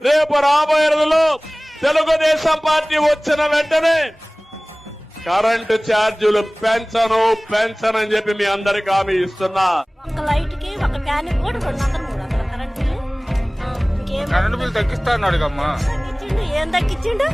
రేపు రాబోయే రోజుల్లో తెలుగుదేశం పార్టీ వచ్చిన వెంటనే కరెంటు ఛార్జీలు పెంచను పెంచను అని చెప్పి మీ అందరికి హామీ ఇస్తున్నా. ఒక లైట్కి ఒక ఫ్యాన్ కూడా రెండు వందలు మూడు వందలు కరెంట్ బిల్లు. ఆ, ఇంకేం కరెంటు బిల్ తగ్గిస్తా అన్నాడు అమ్మా తగ్గించిండు ఏం తగ్గించిండు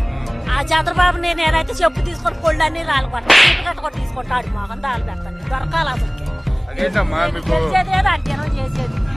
ఆ చంద్రబాబు నేను నేనైతే చెప్పు తీసుకొని పొళ్ళు అన్ని రాళ్ళు కొట్టాను తీసుకుంటాడు మొహం దాలు పెడతాను దొరకాలి అసలుకి. అదేంటమ్మా మీకు చేసేది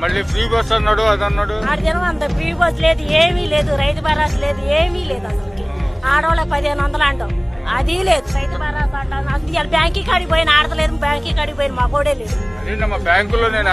మళ్ళీ ఫ్రీ బస్ అన్నాడు అది అన్నాడు ఆడదినం అంత ఫ్రీ బస్ లేదు ఏమీ లేదు రైతు భరోసా లేదు ఏమీ లేదు అసలుకి ఆడవాళ్ళకి పదిహేను వందలు అంటాం. అది లేదు. రైతు భరోసా అంటాం. అసలు ఇవాళ బ్యాంకి కాడికి పోయిన ఆడతలేదు బ్యాంకి కాడికి పోయిన మా కూడా లేదు. బ్యాంకులో నేను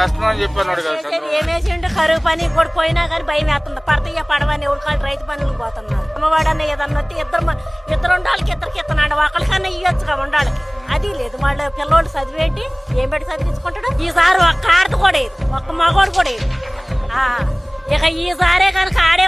కదా చేసేది ఏమేసిండు కరువు పని కూడా పోయినా కానీ భయం వేస్తుంది. పడతాయ పడవని ఎవరు కాదు రైతు పనులు పోతున్నారు. అమ్మవాడన్న ఏదన్నా వస్తే ఇద్దరు ఇద్దరు ఉండాలి ఇద్దరికి ఇస్తున్నాడు ఒకరికన్నా ఇవ్వచ్చుగా ఉండాలి. అది లేదు. వాళ్ళ పిల్లోడు చదివేంటి? ఏం పెట్టి చదివించుకుంటాడు? ఈసారి ఒక్క ఆడత కూడా ఒక్క మగోడు కూడా ఆ, ఇక ఈసారే కనుక ఆడే